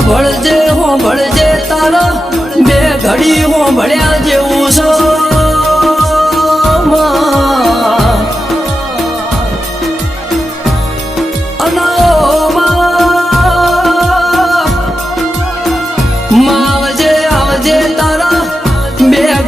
ભળજે હો ભળજે તારા બે ઘડી હો ભળ્યા જેવું છે.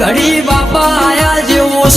ઘડી બાપા આયા જેવું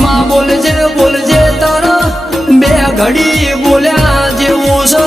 માં બોલજે બોલજે તારા. બે ઘડી બોલ્યા જેવું છે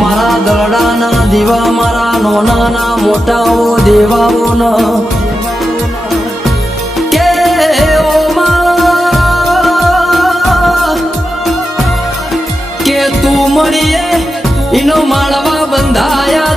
મારા દરડાના દીવા, મારા નોનાના મોટાઓ દેવાઓ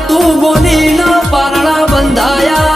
તું બોલી ના પારણા બંધાયા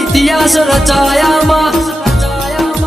ઇતિહાસ રચાયામાં.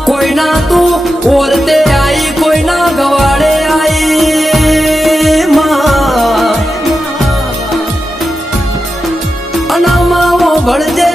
કોઈના તું ઓરતે આઈ, કોઈના ગવાડે આઈ માં અનામાઓ ભળજે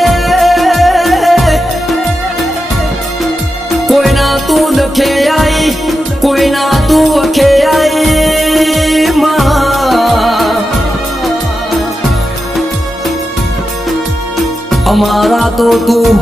તો તું.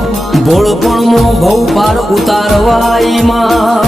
ભોળપણમાં બહુ પાર ઉતારવાઈ માં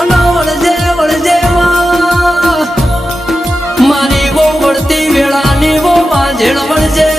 અના વળજે વળજે મારી વો વળતી વેળાની વો માઝેણ વળજે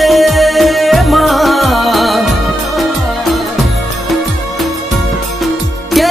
માં કે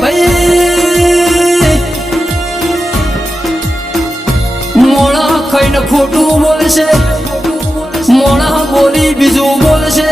ભાઈ મોણા ખાઈને ખોટું બોલશે. બોલી બીજું બોલશે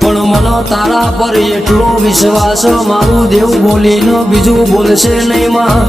પણ મને તારા પર એટલો વિશ્વાસ, મારું દેવ બોલીને બીજું બોલશે નહીં માં.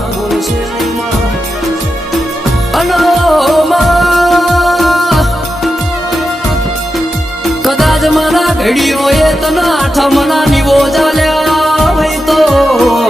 કદાચ મારા ઘડીઓએ તને આઠમના નિવો ચાલ્યા હોય તો.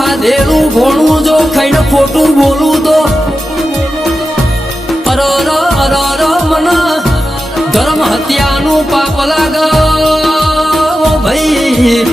ખાધેલું ભોણું જો ખાઈને ખોટું બોલું તો. અરર અરર મન. ધર્મ હત્યાનું પાપ લાગ. ભાઈ.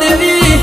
દેવી.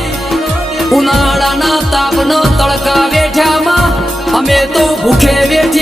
ઉનાળાના તાપનો તડકા વેઠ્યામાં અમે તો ભૂખે વેઠી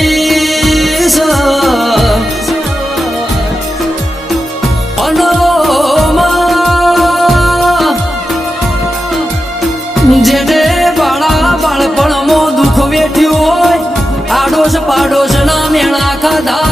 આડોશ પાડોશ ના મેળા ખાધા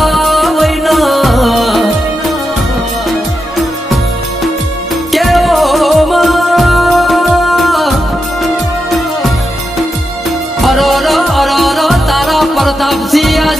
હોય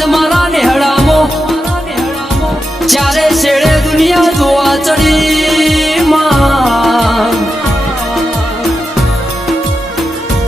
મારા. નેહડામો. ચારે શેડે દુનિયા જોવા ચડી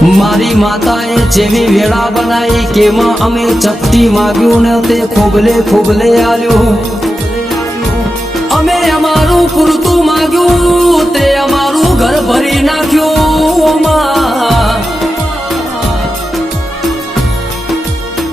મારી માતાએ જેવી વેળા બનાવી કેમાં અમે ચપટી માગ્યું ને તે ખોબલે ખોબલે આલ્યું. અમે અમારું પૂરતું માગ્યું, તે અમારું ઘર ભરી નાખ્યું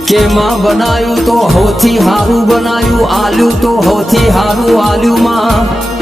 કેમાં બનાયું તો હોથી હારું, બનાયું આલ્યું તો હોથી હારું, આલ્યું, માં.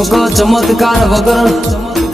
ચમક ચમત્કાર વગર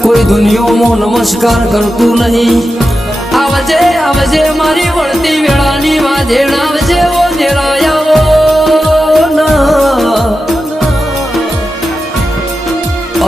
કોઈ દુનિયામાં નમસ્કાર કરતું નહીં. આવજે આવજે, મારી વળતી વેળાની વાજેણ આવજે, ઓ દેરાયાઓ.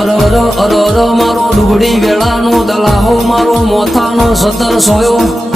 અરર અરર મારો ડુબડી વેળાનો દલાહો, મારો મોથાનો સતર સોયો.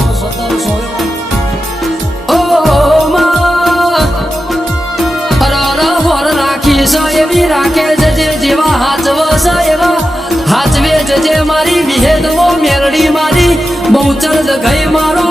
મારી બહુચર ગઈ મારો